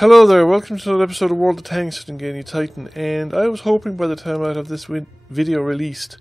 Hello there, welcome to another episode of World of Tanks with Ungainly Titan, and I was hoping by the time I'd have this video released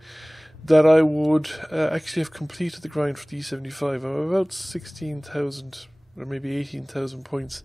that I would uh, actually have completed the grind for the E75. I'm about 16,000 or maybe 18,000 points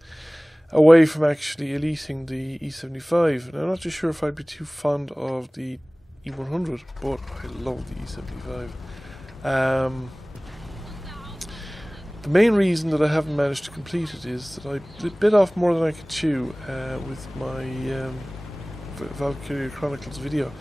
away from actually eliting the E75, and I'm not too sure if I'd be too fond of the E100, but I love the E75. Um, the main reason that I haven't managed to complete it is that I bit off more than I could chew uh, with my um, Valkyria Chronicles video.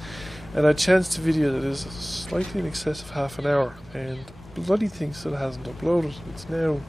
And I chanced a video that is slightly in excess of half an hour, and bloody thing still hasn't uploaded. It's now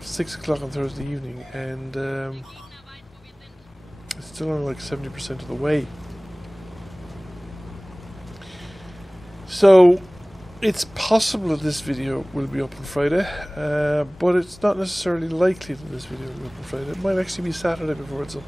6 o'clock on Thursday evening, and um, it's still only like 70% of the way. So, it's possible that this video will be up on Friday, uh, but it's not necessarily likely that this video will be up on Friday. It might actually be Saturday before it's up.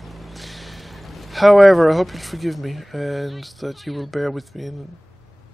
However, I hope you'll forgive me and that you will bear with me in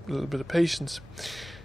a little bit of patience.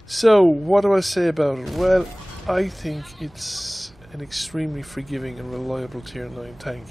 So, what do I say about it? Well, I think it's an extremely forgiving and reliable tier 9 tank.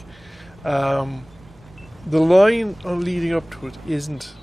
Um, the line on leading up to it isn't.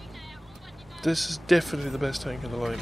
This is definitely the best tank in the line.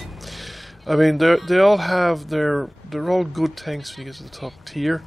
I mean, they they all have their they're all good tanks when you get to the top tier,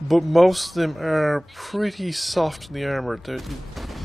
but most of them are pretty soft in the armor. They're,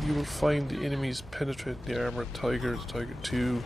you will find the enemies penetrate the armor. Tiger, Tiger Two,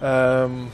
um,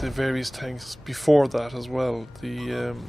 the various tanks before that as well. The um,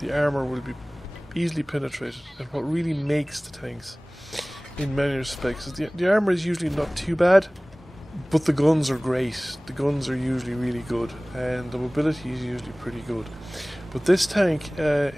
the armor will be easily penetrated, and what really makes the tanks, in many respects, is the the armor is usually not too bad but the guns are great. The guns are usually really good, and the mobility is usually pretty good. But this tank uh,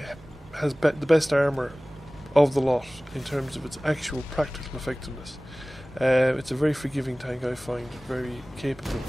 has be the best armor of the lot in terms of its actual practical effectiveness. Uh, it's a very forgiving tank, I find, very capable.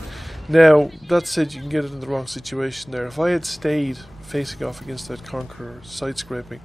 Now, that said, you can get it in the wrong situation there. If I had stayed facing off against that Conqueror side scraping,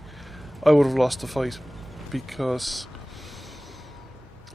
I would have lost the fight because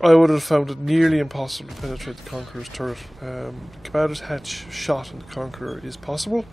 I would have found it nearly impossible to penetrate the Conqueror's turret. Um, Commander's Hatch shot in the Conqueror is possible,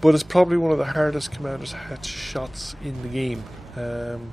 but it's probably one of the hardest Commander's Hatch shots in the game. Um,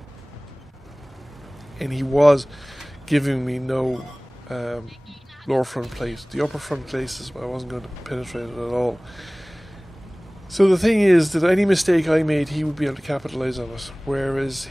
and he was giving me no um, lower front plate. The upper front places, I wasn't going to penetrate it at all. So the thing is that any mistake I made, he would be able to capitalize on it, whereas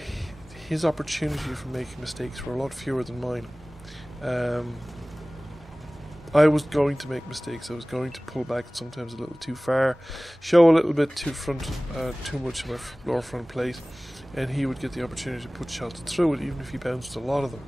his opportunity for making mistakes were a lot fewer than mine. Um, I was going to make mistakes. I was going to pull back sometimes a little too far, show a little bit too front, uh, too much of my lower front plate, and he would get the opportunity to put shots through it, even if he bounced a lot of them.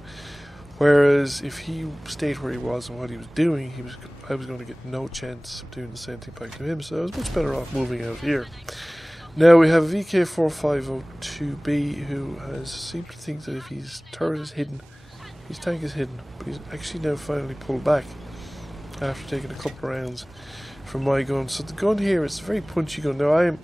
Whereas if he stayed where he was and what he was doing, he was I was going to get no chance of doing the same thing back to him. So I was much better off moving out here. Now we have VK4502B who has seemed to think that if his turret is hidden his tank is hidden, but he's actually now finally pulled back after taking a couple of rounds from my gun. So the gun here is a very punchy gun. Now I am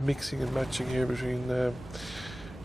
mixing and matching here between uh,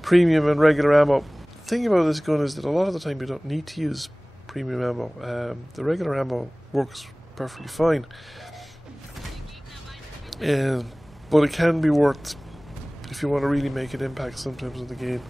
premium and regular ammo. The thing about this gun is that a lot of the time you don't need to use premium ammo. Um, the regular ammo works perfectly fine. Um, but it can be worth if you want to really make an impact sometimes in the game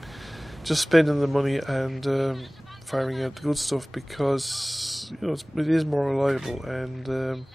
just spending the money and um, firing out the good stuff because you know it is more reliable and um,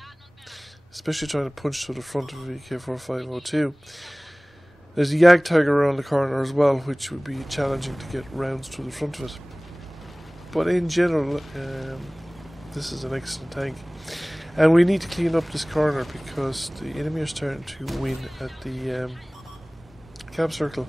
especially trying to punch to the front of the VK4502. There's a Jagdtiger around the corner as well, which would be challenging to get rounds to the front of it. But in general, um, this is an excellent tank. And we need to clean up this corner because the enemy are starting to win at the um, cap circle.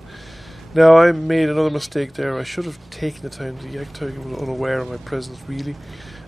Now, I made another mistake there. I should have taken the time. The Jagdtiger was unaware of my presence, really.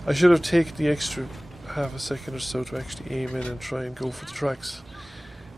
I should have taken the extra half a second or so to actually aim in and try and go for the tracks.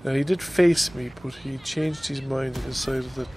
Now, he did face me, but he changed his mind and decided that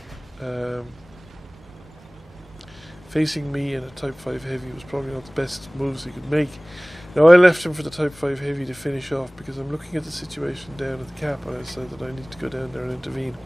um, facing me in a Type 5 Heavy was probably not the best moves he could make. Now, I left him for the Type 5 Heavy to finish off because I'm looking at the situation down at the cap and I said that I need to go down there and intervene.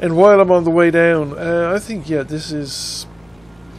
And while I'm on the way down, uh, I think yeah, this is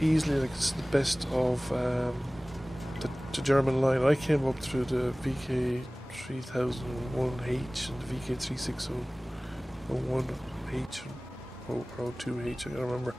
easily like it's the best of um, the, the, German line. I came up through the VK 3001H and the VK3601H or 02H, I can't remember.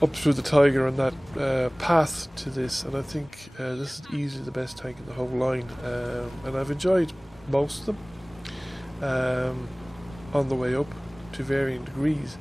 Up through the Tiger and that uh, path to this, and I think uh, this is easily the best tank in the whole line. Um, and I've enjoyed most of them um, on the way up to varying degrees.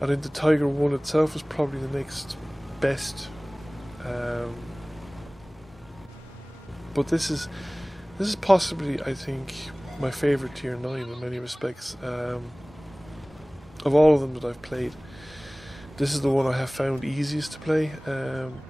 I think the Tiger 1 itself is probably the next best. Um, but this is this is possibly, I think, my favourite tier 9 in many respects. Um, of all of them that I've played, this is the one I have found easiest to play. Um,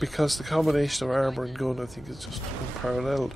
because the combination of armor and gun, I think, is just unparalleled.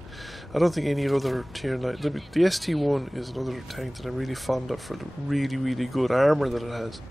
I don't think any other tier 9. The, the ST1 is another tank that I'm really fond of for the really, really good armor that it has.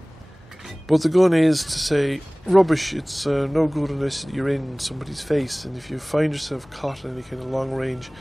But the gun is to say rubbish. It's uh, no good unless you're in somebody's face, and if you find yourself caught in any kind of long range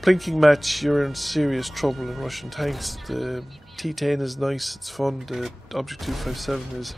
plinking match, you're in serious trouble in Russian tanks. The T10 is nice, it's fun. The Object 257 is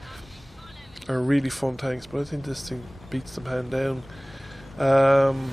are really fun tanks, but I think this thing beats them hand down. Um,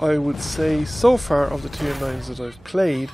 I would say so far of the tier 9s that I've played,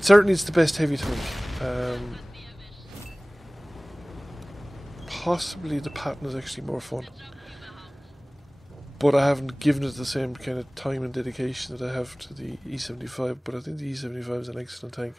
certainly it's the best heavy tank. Um, possibly the Patton is actually more fun. But I haven't given it the same kind of time and dedication that I have to the E75. But I think the E75 is an excellent tank.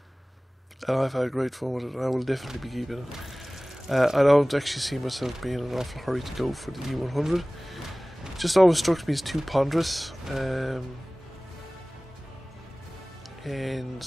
And I've had great fun with it, and I will definitely be keeping it. Uh, I don't actually see myself being in an awful hurry to go for the E100. Just always struck me as too ponderous. Um, and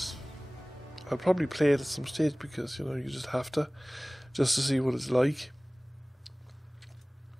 I'll probably play it at some stage because, you know, you just have to, just to see what it's like.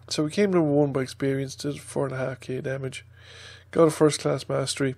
So we came number one by experience, did 4.5k damage, got a first class mastery.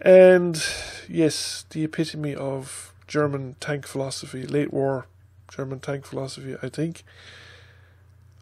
And yes, the epitome of German tank philosophy, late war German tank philosophy, I think.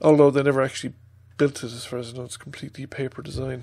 Although they never actually built it, as far as I know, it's completely paper design.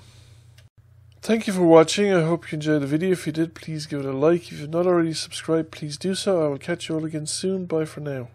Thank you for watching. I hope you enjoyed the video. If you did, please give it a like. If you've not already subscribed, please do so. I will catch you all again soon. Bye for now.